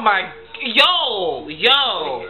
my, yo, yo.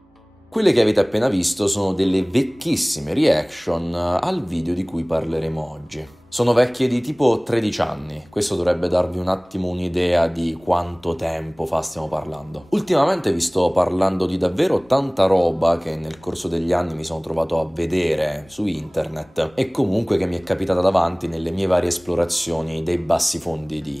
Quelle che avete appena visto sono delle vecchissime reaction al video di cui parleremo oggi. Sono vecchie di tipo 13 anni, questo dovrebbe darvi un attimo un'idea di quanto tempo fa stiamo parlando. Ultimamente vi sto parlando di davvero tanta roba che nel corso degli anni mi sono trovato a vedere su internet e comunque che mi è capitata davanti nelle mie varie esplorazioni dei bassi fondi di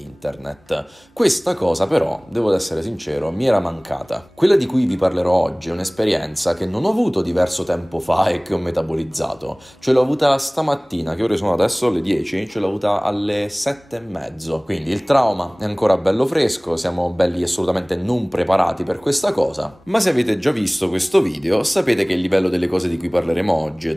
internet. Questa cosa però, devo essere sincero, mi era mancata. Quella di cui vi parlerò oggi è un'esperienza che non ho avuto diverso tempo fa e che ho metabolizzato, cioè l'ho avuta stamattina, che ore sono adesso le 10 10, ce l'ho avuta alle 7 e mezzo. Quindi il trauma è ancora bello fresco, siamo belli assolutamente non preparati per questa cosa. Ma se avete già visto questo video, sapete che il livello delle cose di cui parleremo oggi è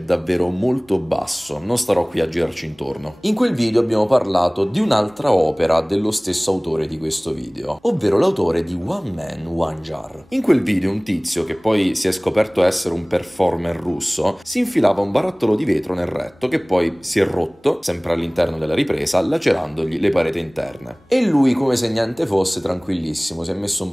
davvero molto basso, non starò qui a girarci intorno. In quel video abbiamo parlato di un'altra opera dello stesso autore di questo video, ovvero l'autore di One Man, One Jar. In quel video un tizio, che poi si è scoperto essere un performer russo, si infilava un barattolo di vetro nel retto che poi si è rotto, sempre all'interno della ripresa, lacerandogli le pareti interne. E lui, come se niente fosse, tranquillissimo, si è messo un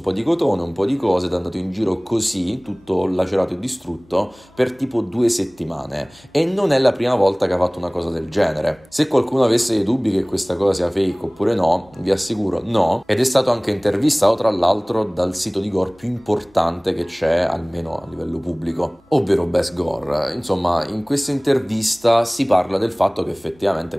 po' di cotone, un po' di cose ed è andato in giro così, tutto lacerato e distrutto, per tipo due settimane. E non è la prima volta che ha fatto una cosa del genere. Se qualcuno avesse dei dubbi che questa cosa sia fake oppure no, vi assicuro no. Ed è stato anche intervistato, tra l'altro, dal sito di gore più importante che c'è, almeno a livello pubblico, ovvero Best Gore. Insomma, in questa intervista si parla del fatto che effettivamente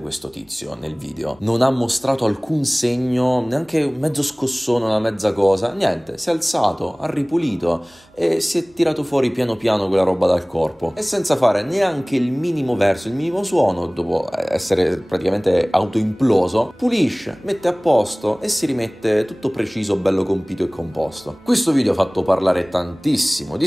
questo questo tizio nel video. Non ha mostrato alcun segno, neanche un mezzo scossone, una mezza cosa, niente, si è alzato, ha ripulito e si è tirato fuori piano piano quella roba dal corpo e senza fare neanche il minimo verso, il minimo suono, dopo essere praticamente autoimploso, pulisce, mette a posto e si rimette tutto preciso, bello compito e composto. Questo video ha fatto parlare tantissimo di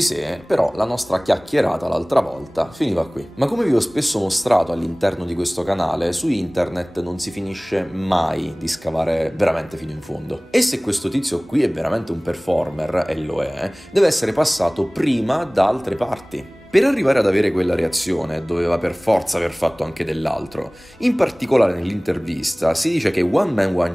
sé, però la nostra chiacchierata l'altra volta finiva qui. Ma come vi ho spesso mostrato all'interno di questo canale, internet non si finisce mai di scavare veramente fino in fondo. E se questo tizio qui è veramente un performer, e lo è, deve essere passato prima da altre parti. Per arrivare ad avere quella reazione doveva per forza aver fatto anche dell'altro. In particolare nell'intervista si dice che One Man One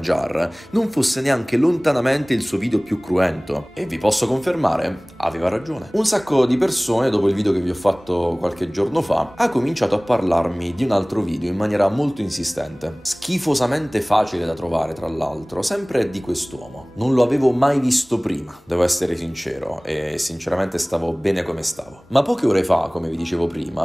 Jar non fosse neanche lontanamente il suo video più cruento. E vi posso confermare, aveva ragione. Un sacco di persone, dopo il video che vi ho fatto qualche giorno fa, ha cominciato a parlarmi di un altro video in maniera molto insistente. Schifosamente facile da trovare, tra l'altro, sempre di quest'uomo. Non lo avevo mai visto prima, devo essere sincero, e sinceramente stavo bene come stavo. Ma poche ore fa, come vi dicevo prima,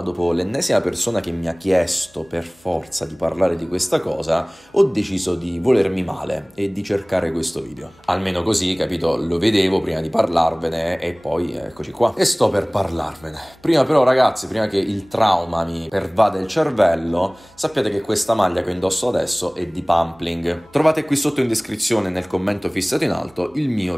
dopo l'ennesima persona che mi ha chiesto per forza di parlare di questa cosa, ho deciso di volermi male e di cercare questo video. Almeno così, capito, lo vedevo prima di parlarvene e poi eccoci qua. E sto per parlarvene. Prima però ragazzi, prima che il trauma mi pervada il cervello, sappiate che questa maglia che indosso adesso è di Pumpling. Trovate qui sotto in descrizione nel commento fissato in alto il mio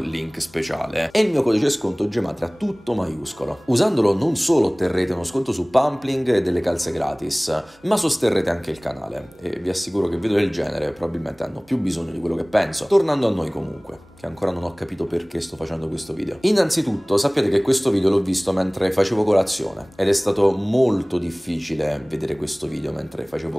link speciale e il mio codice sconto Gematria tutto maiuscolo. Usandolo non solo otterrete uno sconto su Pumpling e delle calze gratis, ma sosterrete anche il canale e vi assicuro che video del genere probabilmente hanno più bisogno di quello che penso. Tornando a noi comunque, che ancora non ho capito perché sto facendo questo video. Innanzitutto sappiate che questo video l'ho visto mentre facevo colazione ed è stato molto difficile vedere questo video mentre facevo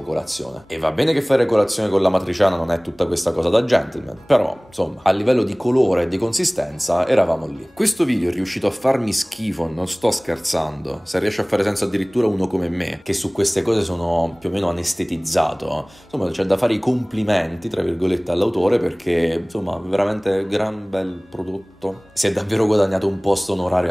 colazione. E va bene che fare colazione con la matriciana non è tutta questa cosa da gentleman, però insomma a livello di colore e di consistenza eravamo lì. Questo video è riuscito a farmi schifo, non sto scherzando, se riesce a fare senso addirittura uno come me, che su queste cose sono più o meno anestetizzato, insomma c'è da fare i complimenti, tra virgolette, all'autore perché insomma veramente gran bel prodotto. Si è davvero guadagnato un posto onorario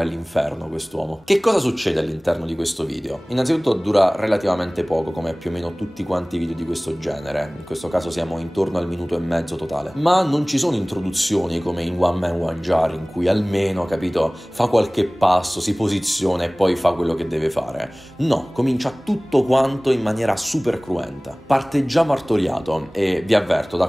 all'inferno quest'uomo. Che cosa succede all'interno di questo video? Innanzitutto dura relativamente poco, come più o meno tutti quanti i video di questo genere, in questo caso siamo intorno al minuto e mezzo totale, ma non ci sono introduzioni come in One Man One Jar in cui almeno, capito, fa qualche passo, si posiziona e poi fa quello che deve fare. No, comincia tutto quanto in maniera super cruenta. Parte già martoriato e vi avverto, da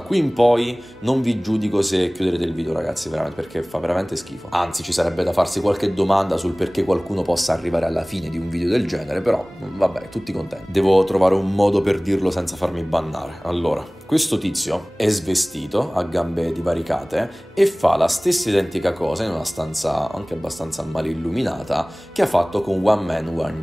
qui in poi non vi giudico se chiuderete il video ragazzi, veramente, perché fa veramente schifo. Anzi, ci sarebbe da farsi qualche domanda sul perché qualcuno possa arrivare alla fine di un video del genere, però vabbè, tutti contenti. Devo trovare un modo per dirlo senza farmi bannare. Allora, Questo tizio è svestito, a gambe divaricate, e fa la stessa identica cosa in una stanza anche abbastanza male illuminata che ha fatto con One Man One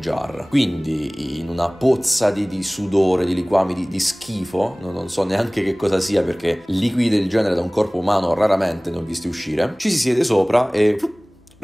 Jar. Quindi in una pozza di, di sudore, di liquami, di, di schifo, no, non so neanche che cosa sia perché liquidi del genere da un corpo umano raramente ho visti uscire, ci si siede sopra e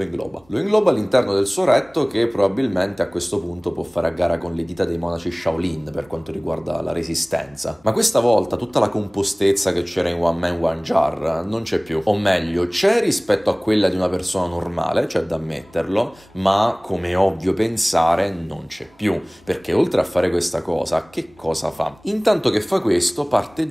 lo ingloba. Lo ingloba all'interno del suo retto che probabilmente a questo punto può fare a gara con le dita dei monaci Shaolin per quanto riguarda la resistenza. Ma questa volta tutta la compostezza che c'era in One Man One Jar non c'è più. O meglio, c'è rispetto a quella di una persona normale, c'è da ammetterlo, ma come ovvio pensare non c'è più. Perché oltre a fare questa cosa, che cosa fa? Intanto che fa questo parte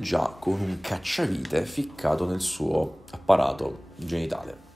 già con un cacciavite ficcato nel suo apparato genitale.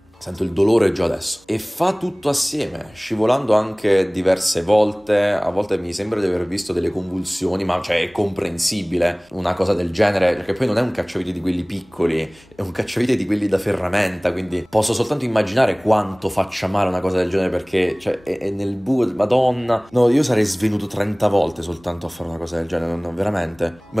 Sento il dolore già adesso. E fa tutto assieme, scivolando anche diverse volte. A volte mi sembra di aver visto delle convulsioni, ma cioè è comprensibile una cosa del genere, perché poi non è un cacciavite di quelli piccoli, è un cacciavite di quelli da ferramenta, quindi posso soltanto immaginare quanto faccia male una cosa del genere, perché cioè, è, è nel buio, madonna. No, io sarei svenuto 30 volte soltanto a fare una cosa del genere, non, veramente. Mi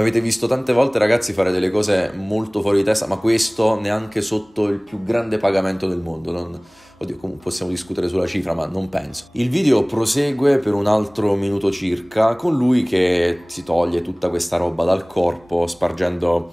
avete visto tante volte ragazzi fare delle cose molto fuori di testa, ma questo neanche sotto il più grande pagamento del mondo mondo. Non, oddio, comunque possiamo discutere sulla cifra, ma non penso. Il video prosegue per un altro minuto circa con lui che si toglie tutta questa roba dal corpo spargendo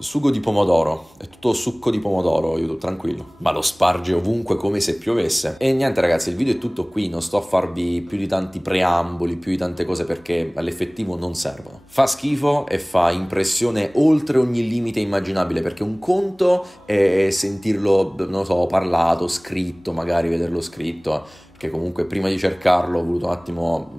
Sugo di pomodoro, è tutto succo di pomodoro, io tranquillo, ma lo sparge ovunque come se piovesse. E niente ragazzi, il video è tutto qui, non sto a farvi più di tanti preamboli, più di tante cose perché all'effettivo non servono. Fa schifo e fa impressione oltre ogni limite immaginabile perché un conto è sentirlo, non so, parlato, scritto, magari vederlo scritto che comunque prima di cercarlo ho voluto un attimo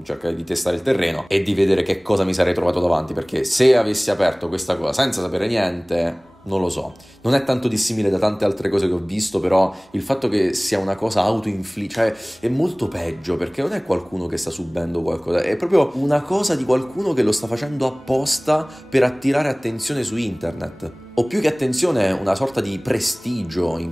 cercare di testare il terreno e di vedere che cosa mi sarei trovato davanti, perché se avessi aperto questa cosa senza sapere niente, non lo so. Non è tanto dissimile da tante altre cose che ho visto, però il fatto che sia una cosa autoinflitta, cioè è molto peggio, perché non è qualcuno che sta subendo qualcosa, è proprio una cosa di qualcuno che lo sta facendo apposta per attirare attenzione su internet. O più che attenzione, una sorta di prestigio in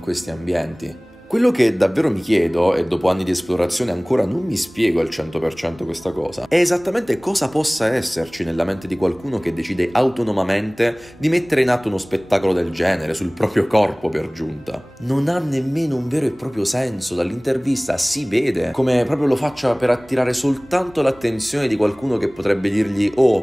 questi ambienti. Quello che davvero mi chiedo, e dopo anni di esplorazione ancora non mi spiego al 100% questa cosa, è esattamente cosa possa esserci nella mente di qualcuno che decide autonomamente di mettere in atto uno spettacolo del genere sul proprio corpo per giunta. Non ha nemmeno un vero e proprio senso, dall'intervista si vede come proprio lo faccia per attirare soltanto l'attenzione di qualcuno che potrebbe dirgli oh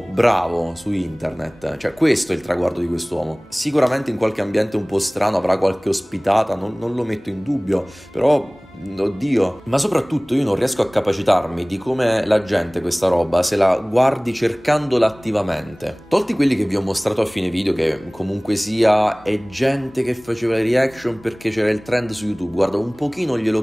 bravo su internet, cioè questo è il traguardo di quest'uomo. Sicuramente in qualche ambiente un po' strano avrà qualche ospitata, non, non lo metto in dubbio, però oddio. Ma soprattutto io non riesco a capacitarmi di come la gente questa roba se la guardi cercandola attivamente. Tolti quelli che vi ho mostrato a fine video, che comunque sia è gente che faceva le reaction perché c'era il trend su YouTube. Guarda, un pochino glielo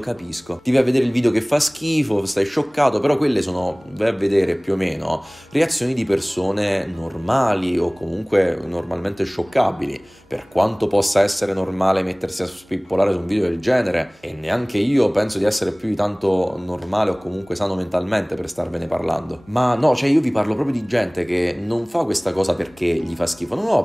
capisco. Ti vai a vedere il video che fa schifo, stai scioccato, però quelle sono, vai a vedere più o meno, reazioni di persone normali o comunque normalmente scioccabili. Per quanto possa essere normale mettersi a spippolare su un video del genere, e neanche io io penso di essere più di tanto normale o comunque sano mentalmente per starvene parlando. Ma no, cioè io vi parlo proprio di gente che non fa questa cosa perché gli fa schifo, no, no,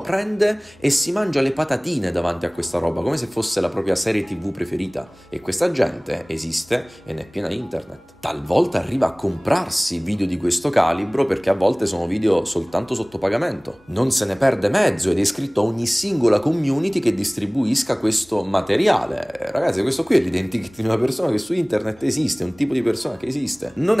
prende e si mangia le patatine davanti a questa roba, come se fosse la propria serie tv preferita. E questa gente esiste e ne è piena internet. Talvolta arriva a comprarsi video di questo calibro perché a volte sono video soltanto sotto pagamento. Non se ne perde mezzo ed è iscritto a ogni singola community che distribuisca questo materiale. Ragazzi, questo qui è l'identikit di una persona persona che su internet esiste, un tipo di persona che esiste. Non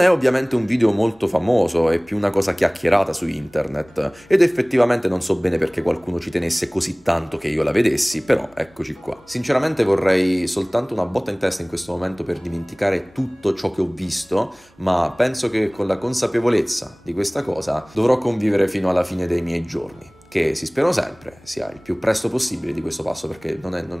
è ovviamente un video molto famoso, è più una cosa chiacchierata su internet ed effettivamente non so bene perché qualcuno ci tenesse così tanto che io la vedessi, però eccoci qua. Sinceramente vorrei soltanto una botta in testa in questo momento per dimenticare tutto ciò che ho visto, ma penso che con la consapevolezza di questa cosa dovrò convivere fino alla fine dei miei giorni che si spero sempre sia il più presto possibile di questo passo perché non è non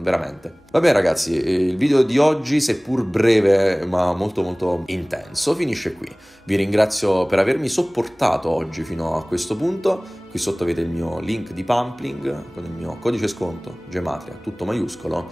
veramente. Vabbè ragazzi, il video di oggi, seppur breve ma molto molto intenso, finisce qui. Vi ringrazio per avermi sopportato oggi fino a questo punto. Qui sotto avete il mio link di Pumpling con il mio codice sconto Gematria, tutto maiuscolo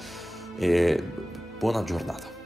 e buona giornata.